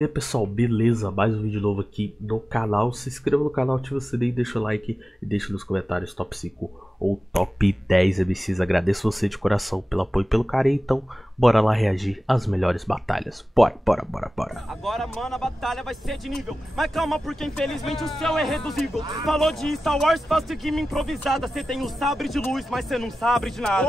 E aí pessoal, beleza? Mais um vídeo novo aqui no canal. Se inscreva no canal, ativa o sininho, deixa o like e deixa nos comentários top 5 ou top 10 MCs. Agradeço você de coração pelo apoio e pelo carinho. Então, bora lá reagir às melhores batalhas. Bora, bora, bora, bora. Agora, mano, a batalha vai ser de nível. Mas calma, porque infelizmente o céu é reduzível. Falou de Star Wars, faz seguir improvisada. Você tem um sabre de luz, mas você não sabe de nada.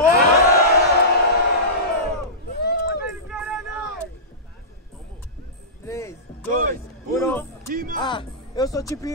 Oh! Eu sou tipo.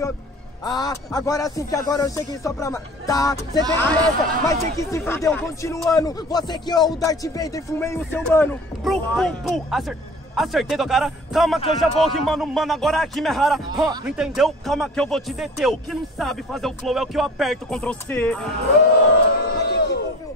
Ah, agora sim que agora eu cheguei só pra Tá, Cê tem pressa, mas tem que se fudeu. Continuando, você que é o Darth Vader, fumei o seu mano. Pum, pum, pum, acertei. Acertei do cara, calma que eu já vou rimando, mano, agora aqui me rara. Não entendeu? Calma que eu vou te deter. O que não sabe fazer o flow é o que eu aperto Ctrl C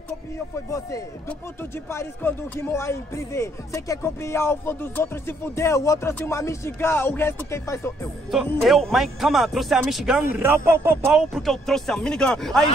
copiou foi você. Do puto de Paris quando rimou aí em privê Cê quer copiar o flow dos outros, se fudeu. O outro trouxe uma Michigan, o resto quem faz sou eu. Sou eu, mas calma, trouxe a Michigan. Rau, pau, pau, pau, porque eu trouxe a minigun. Aí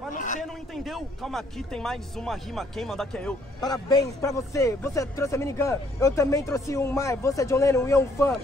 Mano, você não entendeu? Calma aqui, tem mais uma rima, quem mandar que é eu. Parabéns pra você, você trouxe a minigun. Eu também trouxe um mais, você é John Lennon e eu um fã.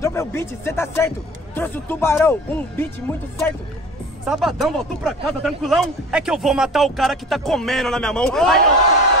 Dropei o beat, cê tá certo. Trouxe o tubarão, um beat muito certo. Sabadão, voltou pra casa tranquilão. É que eu vou matar o cara que tá comendo na minha mão. Oh! Aí eu...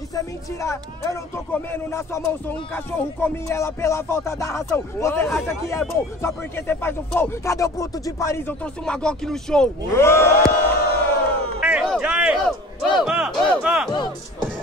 Isso é mentira, eu não tô comendo na sua mão Sou um cachorro, comi ela pela falta da ração Você acha que é bom só porque você faz o flow Cadê o puto de Paris? Eu trouxe uma Glock no show e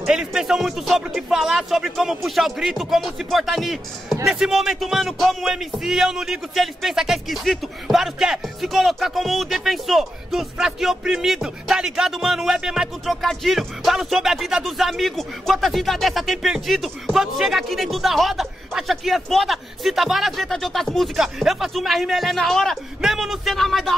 Eles pensam muito sobre o que falar, sobre como puxar o grito, como se portar ni. Nesse momento, mano, como MC, eu não ligo se eles pensam que é esquisito. Vários quer se colocar como o defensor dos frascos oprimidos. Tá ligado, mano? É bem mais com trocadilho. Falo sobre a vida dos amigos. Quantas vidas dessa tem perdido? Quando chega aqui dentro da roda, acha que é foda. Cita várias letras de outras músicas. Eu faço minha rima, é na hora. Mesmo no cenário mais da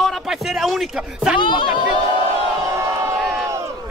hora, parceira é única. Sabe qual é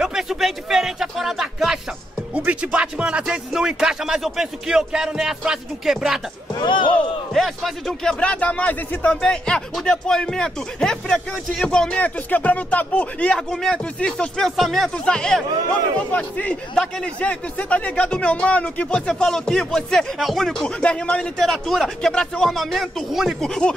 eu penso bem diferente, é fora da caixa. O beat bate, mano, às vezes não encaixa, mas eu penso que eu quero, né, as frases de um quebrada. Oh, é as frases de um quebrada, mas esse também é o depoimento. Refrecante igualmente, quebrando tabu e argumentos e seus pensamentos. Aê, eu me mando assim, daquele jeito, cê tá ligado, meu mano, que você falou que você é único. Minha rima em literatura, quebrar seu armamento único. O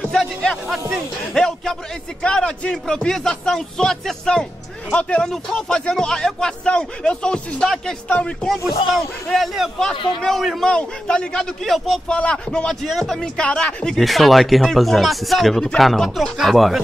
SED é assim, eu quebro esse cara de improvisação, só sessão. Alterando o flow, fazendo a equação. Eu sou o X da questão e combustão. Elevar com meu irmão. Tá ligado que eu vou falar? Não adianta me encarar. E Deixa o like aí, rapaziada. Se inscreva no canal. Vambora.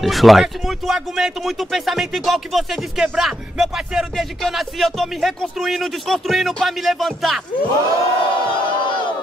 Deixa o like. Muito argumento, muito pensamento igual que você diz quebrar. Meu parceiro, desde que eu nasci, eu tô me reconstruindo, desconstruindo pra me levantar.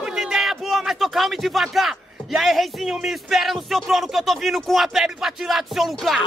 Muita ideia boa, mas tô calmo e devagar. E aí, reizinho, me espera no seu trono que eu tô vindo com a febre pra tirar do seu lugar.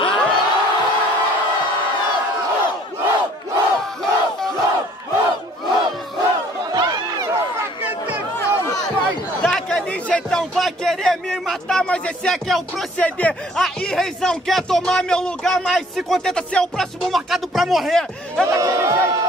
Daquele jeitão vai querer me matar, mas esse aqui é o proceder. Aí, reizão, quer tomar meu lugar, mas se contenta ser o próximo marcado pra morrer. É daquele é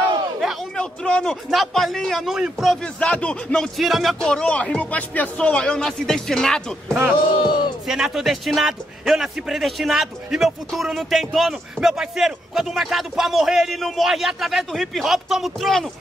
meu trono, na palhinha, no improvisado. Não tira minha coroa, rimo com as pessoas, eu nasci destinado. Ah. Senato destinado, eu nasci predestinado. E meu futuro não tem dono. Meu parceiro, quando marcado pra morrer, ele não morre. E através do hip hop toma o trono.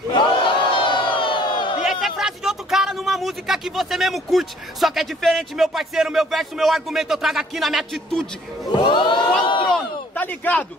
E essa é frase de outro cara numa música que você mesmo curte. Só que é diferente, meu parceiro, meu verso, meu argumento eu trago aqui na minha atitude. Qual o trono? Tá ligado?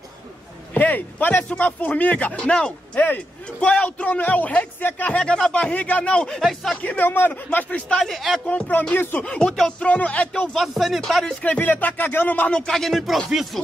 Rei, parece uma formiga. Não, rei. Qual é o trono? É o rei que você carrega na barriga? Não, é isso aqui, meu mano. Mas freestyle é compromisso. O teu trono é teu vaso sanitário. Escrevi, ele tá cagando, mas não cague no improviso.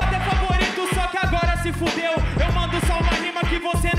Até favorito, só que agora se fudeu. Eu mando só uma rima que você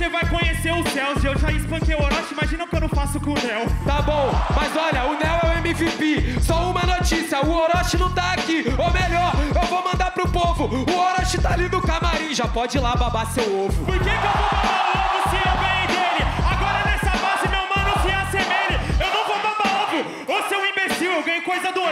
você vai conhecer os céus. Eu já espanquei o Orochi, imagina o que eu não faço com o Nel. Tá bom, mas olha, o Nel é o MVP. Só uma notícia, o Orochi não tá aqui. Ou melhor, eu vou mandar pro povo. O Orochi tá ali no camarim, já pode ir lá babar seu ovo. Por que, que eu vou babar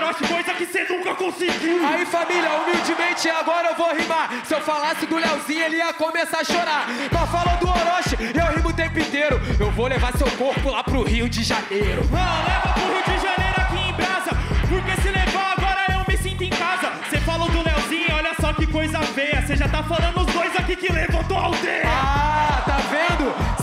coisa que você nunca conseguiu. Aí família, humildemente agora eu vou rimar. Se eu falasse do Leozinho, ele ia começar a chorar. Mas falou do Orochi, eu rimo o tempo inteiro. Eu vou levar seu corpo lá pro Rio de Janeiro. Não, leva pro Rio de Janeiro aqui em Brasa. Porque se levar agora eu me sinto em casa. Você falou do Leozinho, olha só que coisa feia. Você já tá falando os dois aqui que levantou a aldeia. Ah, tá vendo?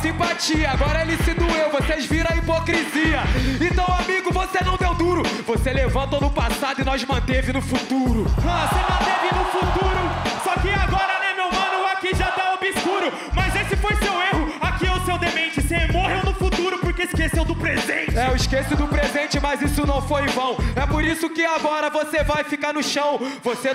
Simpatia, agora ele se doeu, vocês viram a hipocrisia. Então, amigo, você não deu duro. Você levantou no passado e nós manteve no futuro. Ah, você manteve no futuro. Só que agora, né, meu mano, aqui já tá obscuro. Mas esse foi seu erro, aqui é o seu demente. Você morreu no futuro porque esqueceu do presente. É, eu esqueci do presente, mas isso não foi em vão. É por isso que agora você vai ficar no chão. Você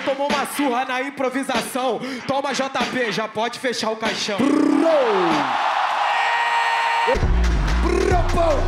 tomou uma surra na improvisação. Toma JP, já pode fechar o caixão.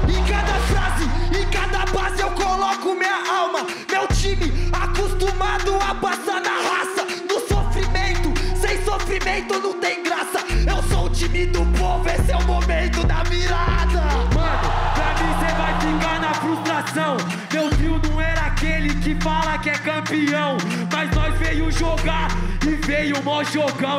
Em cada frase, em cada base eu coloco minha alma. Meu time acostumado a passar na raça. No sofrimento, sem sofrimento não tem graça. Eu sou o time do povo, esse é o momento da virada. Mano, pra mim cê vai ficar na frustração. Meu trio não era aquele que fala que é campeão. Mas nós veio jogar e veio mó jogão.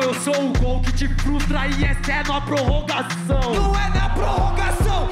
Eu sou o gol que te frustra e essa é na prorrogação. Não é na prorrogação,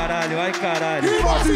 Ai caralho, ai caralho.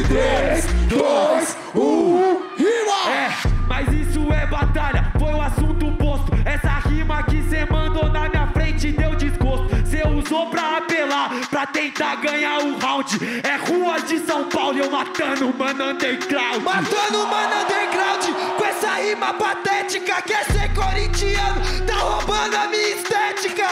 3, 2, 1, rima! É, mas isso é batalha, foi o assunto posto. Essa rima que cê mandou na minha frente deu desgosto. Cê usou pra apelar, pra tentar ganhar o round. É rua de São Paulo, eu matando o mano underground. Matando o mano underground com essa rima patética. Quer ser corintiano, tá roubando a minha estética.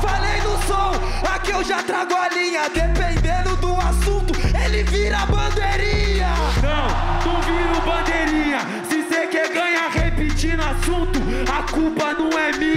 Falei no som, aqui eu já trago a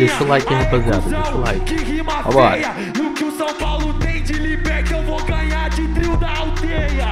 Deixa o like aí, rapaziada, deixa o like. Que rima Vambora. feia. E o que o São Paulo tem de liberta, eu vou ganhar de trio da aldeia.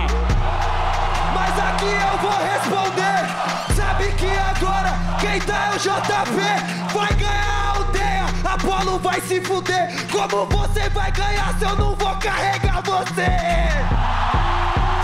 Mas aqui eu vou responder. Sabe que agora quem tá é o JP. Vai ganhar a aldeia. Apolo vai se fuder. Como você vai ganhar se eu não vou carregar você?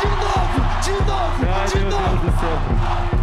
De novo, de novo, de novo.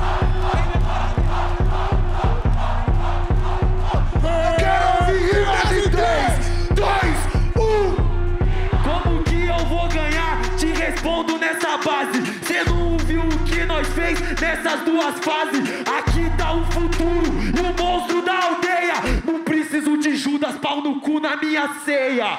Fez nessas duas fases? Aqui tá o futuro e o monstro da aldeia. Não preciso de Judas, pau no cu na minha ceia.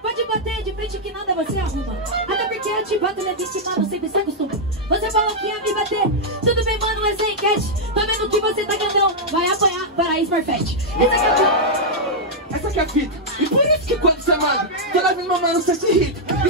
Pode bater de frente que nada você arruma. Até porque eu te bato na vítima, não sempre se acostuma. Você fala que ia me bater. Tudo bem, mano, essa é enquete. Tô vendo que você tá grandão. Vai apanhar, paraíso perfect. Essa aqui é a Essa aqui é a fita. E por isso que quando você manda, toda vez mano você se irrita.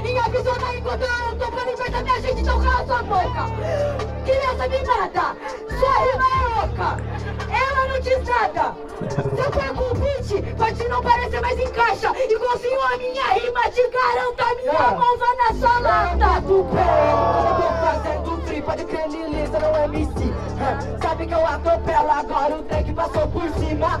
A vai na lata. Do pé, eu tô fazendo free, pode crer, Lilisa não é MC. hã? Sabe que eu atropelo agora, o trem que passou por cima.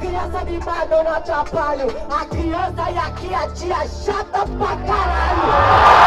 Criança mimada, eu não atrapalho. A criança e aqui a tia chata pra caralho.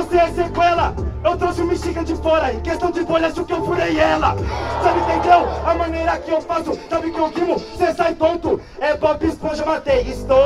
Você é sequela. Eu trouxe o Mexica de fora, em questão de bolha, acho que eu furei ela. Sabe, entendeu? A maneira que eu faço, sabe que eu rimo, cê sai tonto. É Bob Esponja, matei, estou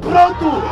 pronto.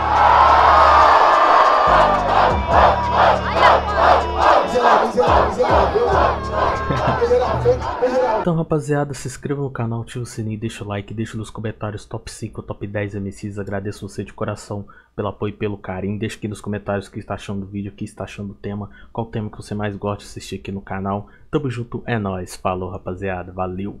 Então rapaziada, se inscreva no canal, ativa o sininho, deixa o like, deixa nos comentários top 5, top 10 MCs. Agradeço você de coração pelo apoio e pelo carinho. Deixa aqui nos comentários o que está achando do vídeo, o que está achando do tema, qual tema que você mais gosta de assistir aqui no canal. Tamo junto, é nóis, falou rapaziada, valeu!